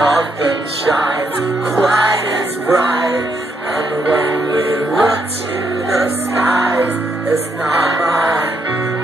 nothing shines quite as bright. And when we look to the skies, it's not mine,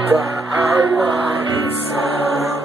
but I our one soul.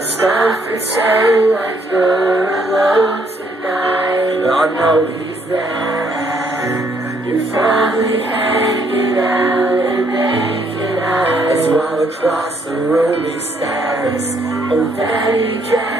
Stop pretending like you're alone tonight. I know he's there. You're probably hanging out and making out. As across the roomy stairs. Oh, Daddy he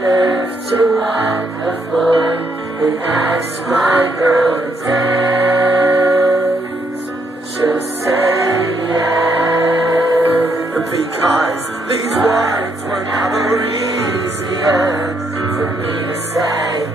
nerve to walk the floor and ask my girl to dance. She'll say yes. Because these words were never easier for me to say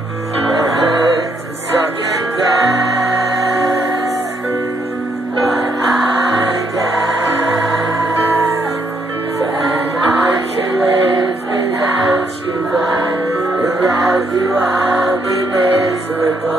without you I'll be miserable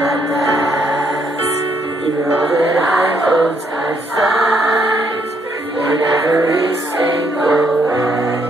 at best. You know that I hoped I'd find in every single way.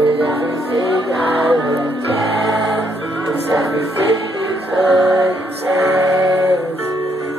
In everything I would give, it's everything you could take.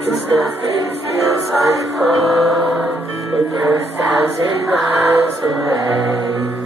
Cause nothing feels like home when you're a thousand miles away.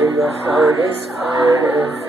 And the hardest part of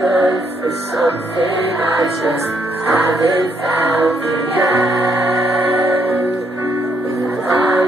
for something I just haven't found yet. I.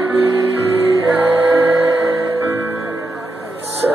So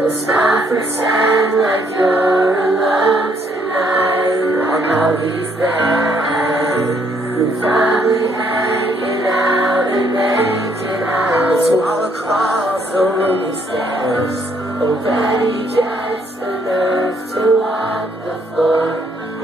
let's not pretend like you're alone tonight. I know he's there. You're probably hanging out and making out. So all across the roomy stairs. Already the to walk the floor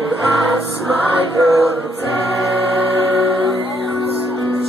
and ask my girl to dance.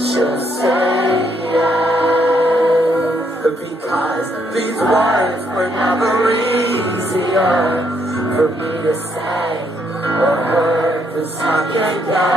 She'll say yes. Because these words were never easier for me to say or her to second guess.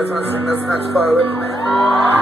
To sing this next part with me?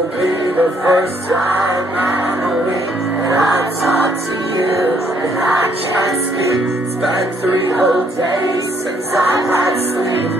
This'll be the first time in a week that I talk to you and I can't speak. It's been three whole days since I've had sleep.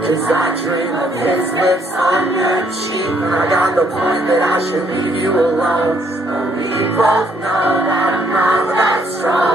Cause I dream of his lips on your cheek. And I got the point that I should leave you alone. But we both know that I'm not that strong.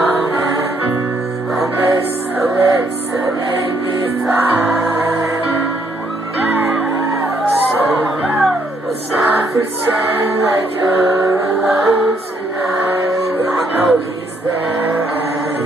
Pretend like you're alone tonight. I know he's there.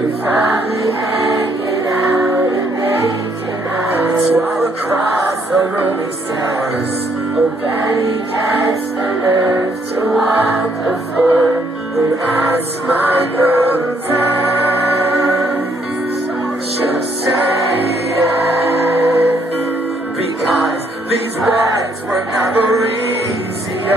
You're probably hanging out and making out. All across the roomy stairs. Oh, Betty gets the nerve to walk the floor and ask my girl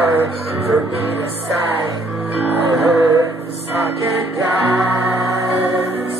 easier for me to say. I heard the second guess,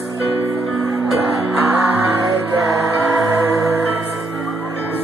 but I guess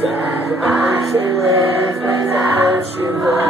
that I can live without you,